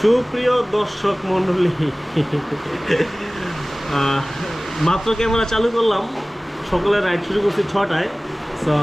সুপ্রিয় দর্শক মণ্ডলী মাত্র ক্যামেরা চালু করলাম। সকালে রাইড শুরু করছি ছটায়। তো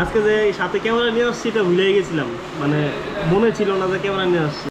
আজকে যে সাথে ক্যামেরা নিয়ে আসছি, এটা ভুলে গেছিলাম। মানে মনে ছিল না যে ক্যামেরা নিয়ে আসছি।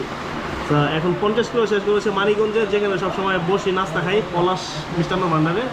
তো এখন পঞ্চাশ কিলো শেষ করেছে মানিকগঞ্জে, যেখানে সবসময় বসি, নাস্তা খাই, পলাশ মিষ্টান্ন ভান্ডারে।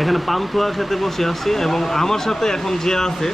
এখানে পান্তুয়া সাথে বসে আসছি এবং আমার সাথে এখন যে আছে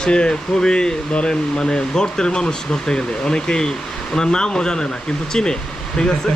সে খুবই ধরেন মানে গর্তের মানুষ ধরতে গেলে। অনেকেই ওনার নামও জানে না কিন্তু চিনে ঠিক আছে?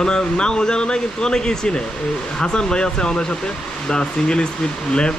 ওনার নামও জানে না কিন্তু অনেকেই চিনে। এই হাসান ভাই আছে আমাদের সাথে দ্য সিঙ্গেল স্পিড ল্যাব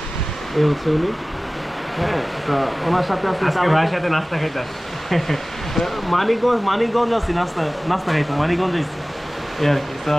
এই হচ্ছে উনি। হ্যাঁ তো ওনার সাথে আজকে ভাইয়ের সাথে নাস্তা খাইতে মানিকগঞ্জ মানিকগঞ্জ আছি নাস্তা নাস্তা খাইতো মানিকগঞ্জ এই আর কি তা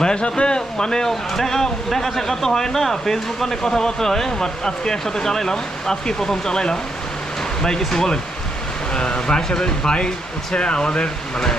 ভাইয়ের সাথে মানে দেখা দেখা শেখা তো হয় না ফেসবুক অনেক কথাবার্তা হয় বাট আজকে একসাথে চালাইলাম আজকেই প্রথম চালাইলাম। ভাই কিছু বলেন। ভাইয়ের সাথে ভাই হচ্ছে আমাদের মানে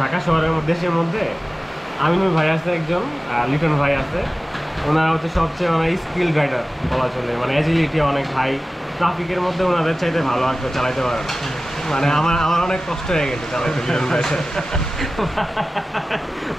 ঢাকা শহরের মধ্যে, দেশের মধ্যে। আমিনুল ভাই আছে একজন লিটন ভাই আছে। ওনারা হচ্ছে সবচেয়ে মানে স্কিল রাইডার বলা চলে। মানে এজিলিটি অনেক হাই ট্রাফিকের মধ্যে ওনাদের চাইতে ভালো আর কেউ চালাইতে পারে না। মানে আমার আমার অনেক কষ্ট হয়ে গেছে চালাইতে লিটন সাথে।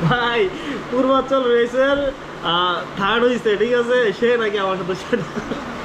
ভাই পূর্বাচল রেসের থার্ড হয়েছে ঠিক আছে? সে নাকি আমার সাথে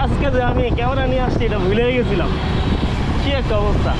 আজকে যে আমি ক্যামেরা নিয়ে আসছি এটা ভুলে গেছিলাম। কি একটা অবস্থা।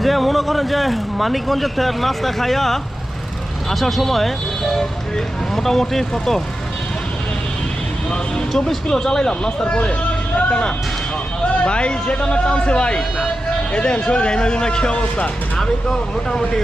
এই যে মনে করেন যে মানিকগঞ্জের নাস্তা খাইয়া আসার সময় মোটামুটি কত? চব্বিশ কিলো চালাইলাম নাস্তার পরে একটা না ভাই যেটা না টানছে ভাই। এই দেখেন শরীর ঘাইমা কি অবস্থা? আমি তো মোটামুটি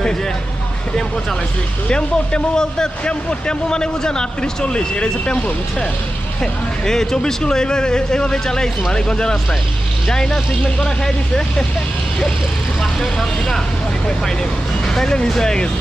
টেম্পো চালাইছি টেম্পো টেম্পো বলতে টেম্পো টেম্পো মানে বুঝেন আটত্রিশ চল্লিশ এটা হচ্ছে টেম্পো বুঝছেন? এই চব্বিশ কিলো এইভাবে এইভাবে চালাইছি মানিকগঞ্জের রাস্তায়। যাই না সিগন্যাল করা খাই দিছে। তাইলে মিস হয়ে গেছে।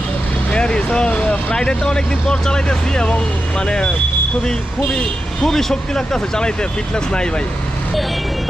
এই তো ফ্রাইডেতে অনেকদিন পর চালাইতেছি এবং মানে খুবই খুবই খুবই শক্তি লাগতেছে চালাইতে ফিটনেস নাই ভাই।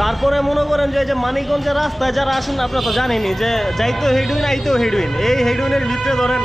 তারপরে মনে করেন যে যে মানিকগঞ্জের রাস্তায় যারা আসেন আপনারা তো জানেনই যে যাইতো হেডউইন আইতেও হেডউইন এই হেডউইনের ভিতরে ধরেন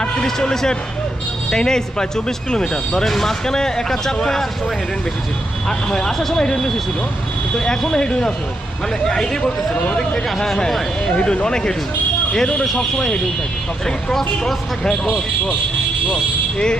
আটত্রিশ চল্লিশের টাইনে প্রায় চব্বিশ কিলোমিটার। ধরেন মাঝখানে একটা চাপ আসার সময় হেডেন বেশি ছিল। হয় আসার সময় হেডউইন বেশি ছিল। কিন্তু এখনও হেডউইন আছে। মানে আইডিয়া বলতেছিল ওদিক থেকে হ্যাঁ হ্যাঁ সময়। হেডউইন অনেক হেডউইন এই রোডে সবসময় হেডউইন থাকে সবসময়। ক্রস ক্রস থাকে হ্যাঁ ক্লোজ ক্লোজ ক্লোজ এই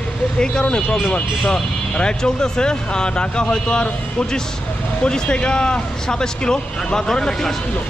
এই কারণে প্রবলেম আর কি। তো রাইড চলতেছে ঢাকা হয়তো আর পঁচিশ পঁচিশ থেকে সাতাশ কিলো বা ধরেন না তিরিশ কিলো।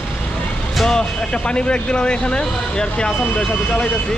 তো একটা পানি ব্রেক দিলাম এখানে আর কি হাসান ভাইয়ের সাথে চালাইতেছি।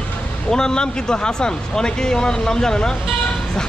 ওনার নাম কিন্তু হাসান অনেকেই ওনার নাম জানে না। তো,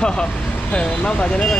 হ্যাঁ, নামটা জানে না।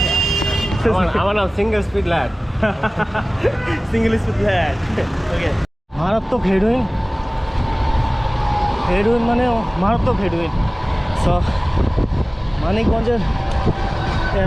আমার আমার নাম single speed lad single speed হ্যাঁ ওকে মারাত্মক হেডউইন হেডউইন মানে মারাত্মক হেডউইন সো মানিকগঞ্জের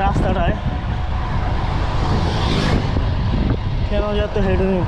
রাস্তাটায় কেন যাতে হেডউইন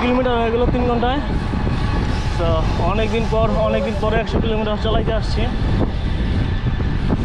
কিলোমিটার হয়ে গেলো তিন ঘন্টায়। তো অনেকদিন পর, অনেকদিন পরে একশো কিলোমিটার চালাইতে আসছি।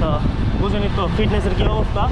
তো বুঝেনি তো ফিটনেসের কী অবস্থা।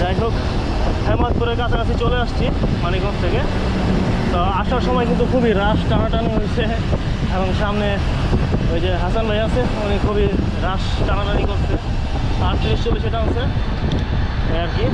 যাই হোক, হেমাদপুরের কাছাকাছি চলে আসছি মানিকগঞ্জ থেকে। তো আসার সময় কিন্তু খুবই রাশ টানাটানি হয়েছে এবং সামনে ওই যে হাসান ভাই আছে, উনি খুবই রাশ টানাটানি করছে। আটত্রিশ চল্লিশ এটা আছে আর কি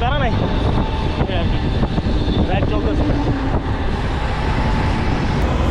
প্যারা নাই। রাইড চলতেছে।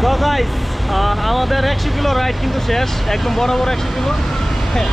তো গাইস আমাদের একশো কিলো রাইড কিন্তু শেষ একদম বড় বড় একশো কিলো। হ্যাঁ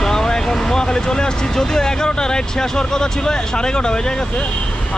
তো আমরা এখন মহাখালী চলে আসছি। যদিও এগারোটা রাইড শেষ হওয়ার কথা ছিল সাড়ে এগারোটা হয়ে যায় গেছে।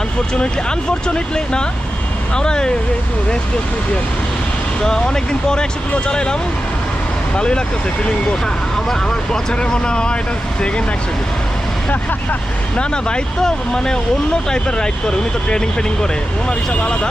আনফর্চুনেটলি আনফর্চুনেটলি না আমরা একটু রেস্ট টেস্ট নিয়েছি আর কি। তো অনেকদিন পর একশো কিলো চালাইলাম। ভালোই লাগতেছে ফিলিং গুড আমার আমার বছরে মনে হয় এটা সেকেন্ড একশো না না ভাই তো মানে অন্য টাইপের রাইড করে, উনি তো ট্রেনিং ফ্রেনিং করে, ওনার হিসাব আলাদা।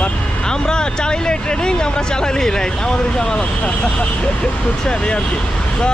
বাট আমরা চালাইলে ট্রেনিং আমরা চালাইলেই রাইড আমাদের হিসাব আলাদা। বুঝছেন, এই আর কি। তো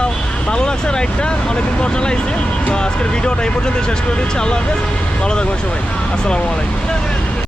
ভালো লাগছে রাইডটা অনেকদিন পর চালাইছি। তো আজকের ভিডিওটা এই পর্যন্ত শেষ করে দিচ্ছি, আল্লাহ হাফেজ। ভালো থাকবেন সবাই। আসসালামু আলাইকুম।